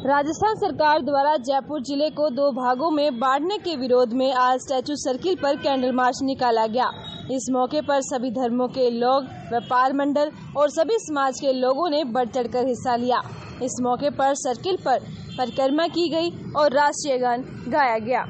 राजस्थान सरकार द्वारा जयपुर ज़िले को दो भागों में बांटने के विरोध में आज स्टैचू सर्किल पर कैंडल मार्च निकाला गया। इस मौके पर सभी धर्मों के लोग व्यापार मंडल और सभी समाज के लोगों ने बढ़ चढ़कर हिस्सा लिया। इस मौके पर सर्किल पर परिक्रमा की गई और राष्ट्रीय गान गाया गया।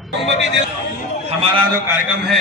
हमारा जो कार्यक्रम है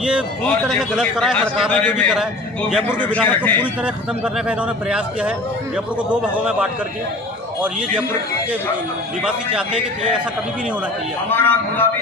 ये पूरी तरह से गलत करा है सरकार ने जो भी करा है जयपुर के विधायक को पूरी तरह खत्म करने का इन्होंने प्रयास किया है। जयपुर को दो भागों में बांट करके और ये जयपुर के निवासी चाहते हैं कि ऐसा कभी भी नहीं होना चाहिए।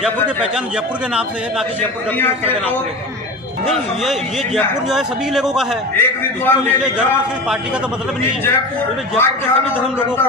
जयपुर की पहचान जयपुर के नाम से है ना कि जयपुर दक्षिण उत्तर के नाम से। नहीं ये ये जयपुर जो है सभी लोगों का है। धर्म सिर्फ़ पार्टी का तो मतलब नहीं है। इसमें जयपुर के सभी धर्म लोगों को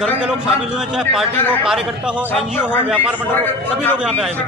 धर्म के लोग शामिल हुए चाहे पार्टी हो कार्यकर्ता हो एनजीओ हो व्यापार मंडल हो सभी लोग यहाँ पे आए हुए।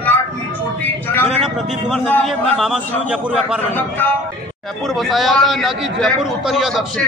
मेरा नाम प्रदीप कुमार सैनी है मैं मामा हूँ जयपुर व्यापार मंडल। जयपुर बसाया था न कि जयपुर उत्तर या दक्षिण।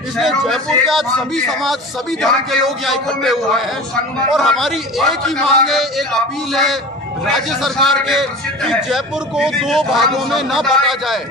इसलिए जयपुर के आज सभी समाज सभी धर्म के लोग यहाँ इकट्ठे हुए हैं। और हमारी एक ही मांग है एक अपील है राज्य सरकार के कि जयपुर को दो भागों में न बांटा जाए।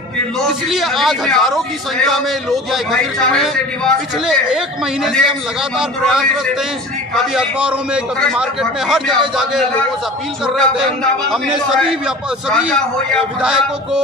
इसलिए आज हज़ारों की संख्या में लोग यहाँ एकत्रित हुए हैं। पिछले एक महीने से हम लगातार प्रयासरत थे कभी अखबारों में, कभी मार्केट में, हर जगह जाके लोगों से अपील कर रहे थे हमने सभी सभी विधायकों को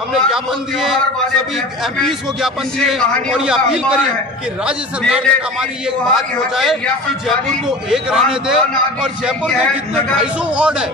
हमने ज्ञापन दिए, सभी एम को ज्ञापन दिए और ये अपील करी कि राज्य सरकार तक हमारी एक बात हो जाए कि जयपुर को एक रहने दे और जयपुर में जितने ढाई सौ वार्ड है,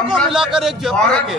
उनको मिलाकर एक जयपुर रखे।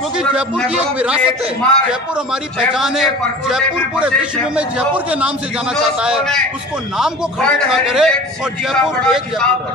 क्योंकि जयपुर की एक विरासत है। जयपुर हमारी पहचान है। जयपुर पूरे विश्व में जयपुर के नाम से जाना चाहता है। उसको नाम को खड़ा खड़ा करे और जयपुर एक जयपुर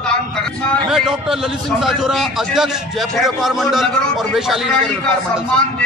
मैं डॉक्टर ललित सिंह साजोरा अध्यक्ष जयपुर व्यापार मंडल और वैशाली नगर व्यापार मंडल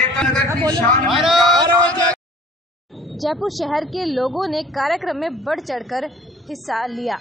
जयपुर शहर के लोगों ने कार्यक्रम में बढ़ चढ़कर हिस्सा लिया।